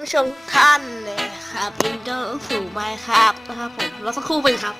ผู้ชมท่านนะครับยินดีต้อรับสู่ไมค์ครับนะครับผมแล้วสักครู่เป็นครับ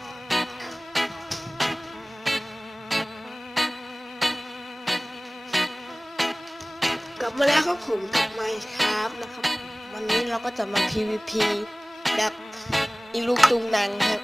กลับมาแล้วครับผมกับไมค์ครับนะครับ วันนี้เราก็จะมา PVP แบบอีลูกตุงนังครับ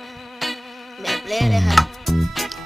แบบแรกเลยครับ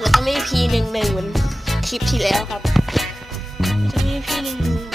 แล้วก็ไม่ P หนึ่งหนึ่งเหมือนคลิปที่แล้วครับจะมี P หนึ่งหนึ่ง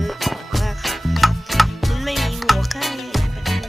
แต่ดาบมันอ่อนมาครับมันไม่มีหัวใกล้ประเด็น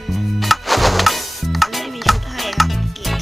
มันไม่มีชุดให้ครับเกต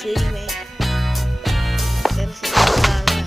ซื้อดีไหมเริ่มซื้อมาแล้ว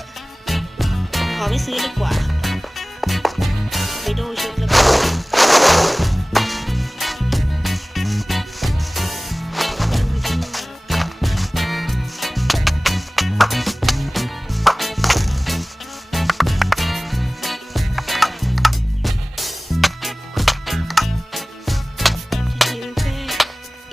ขอไม่ซื้อดีกว่า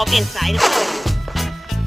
อเปลี่ยนสายดีกว่า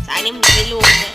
สายนี้มันไม่รูเลย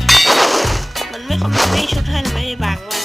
มันไม่คอมไม่ชุดให้มันไม่ได้บางว่า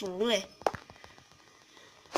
สูงเลย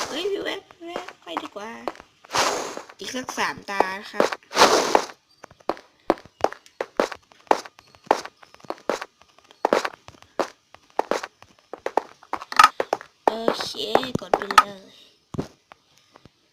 เฮ้ยพี่แว๊บพี่แว๊บไปดีกว่า อีกสักสามตานะครับโอเคกดไปเลย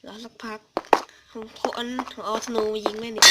รอสักพักผมคนผมเอาธนูมายิงแม่นึ่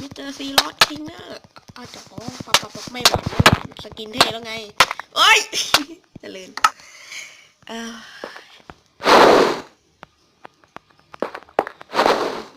มิสเตอร์ซีรอสคิงเนอร์อาจจะอ๋อปับปับปับไม่หวานไม่หวานสกินเท่แล้วไงเอ้ยเจริญเออ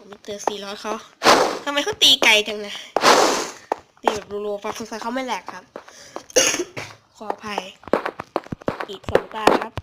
มิสเตอร์ซีรอสเขาทำไมเขาตีไกลจังนะตีแบบรัวๆฟังสงสัยเขาไม่แหลกครับ ขออภัย อีกสองตาครับ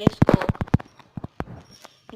let's go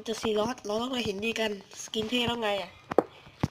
มิสเตอร์ซีรอสเราต้องมาเห็นดีกัน สกินเท่แล้วไงอะ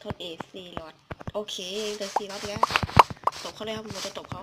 โทษเอซีรอดโอเคเดอะซีรอดแล้วตบเขาเลยครับผมจะตบเขา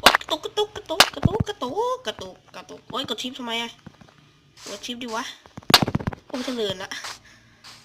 โอ๊ยกระตุกกระตุกกระตุกกระตุกกระตุกกระตุกกระตุกโอ๊ยกดชิปทำไมอะกดชิปดิวะโอ้ยเจริญละ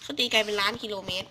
เขาตีไกลเป็นล้านกิโลเมตร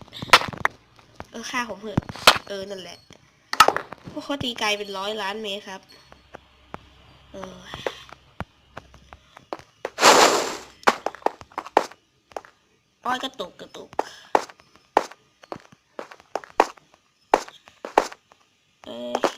เออฆ่าผมเหอะเออนั่นแหละพวกเขาตีไกลเป็นร้อยล้านเมตรครับ เออ อ้อยกระตุกกระตุก โอเค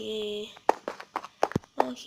โอเค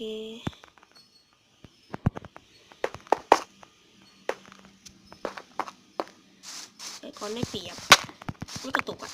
คอนไม่เปียบกมันกระตุกอะ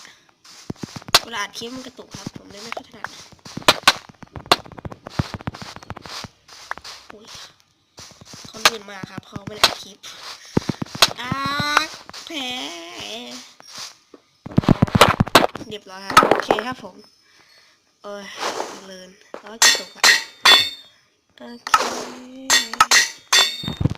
เวลาอัดคลิปมันกระตุกครับ ผมเลยไม่ค่อยถนัดอุ้ยเขาลื่นมาครับพอาไม่ได้คลิปอ้า พ้ เรียบร้อยครับ โอเคครับผม เออเลินแล้วจะตกอะโอเค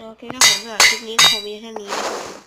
โอเคครับผมสำหรับคลิปนี้คงมีแค่นี้นะครับผม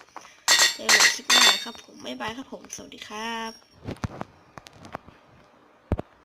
เจอกันคลิปหน้าครับผม บ๊ายบายครับผม สวัสดีครับ